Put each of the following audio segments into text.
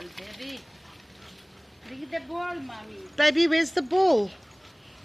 ball, baby. Bring the ball, mommy. Baby, where's the ball?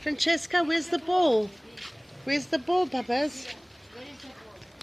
Francesca, where's the ball? Where's the ball, Bubbas? Where is the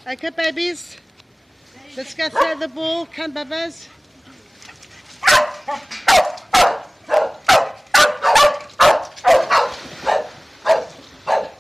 ball? Okay, babies. Let's go throw the ball. Come, Bubbas.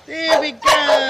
There we go.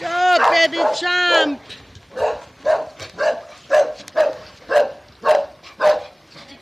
Go, baby, jump.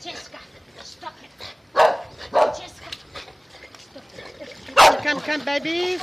Francesca, stop it. Francesca, stop it. Come, come, come, babies. It's the ball. It's the ball, mommy.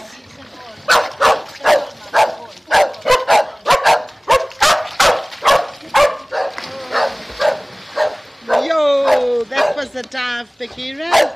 Ball, Yo, that was a dive, Bagheera.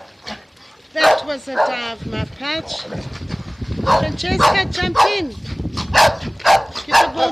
That was a dive, my patch. Francesca, jump in. Give the ball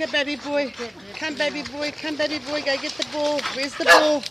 Okay, baby boy. Come, baby boy. Come, baby boy. Go get the ball. Where's the ball?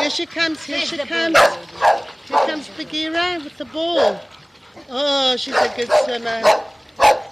Here she comes. Here she comes. Here comes Bagheera with the ball. Oh, she's a good swimmer.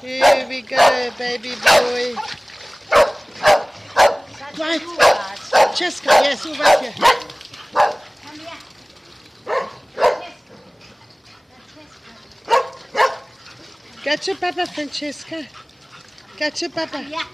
Here we go, baby boy. Right. Jessica, yes, all right here. Come. Francesca. Gotcha, Papa, Francesca. Gotcha, Papa. Yeah.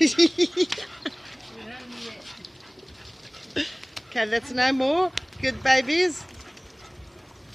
Okay, that's no more. Good babies.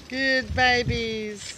Good babies.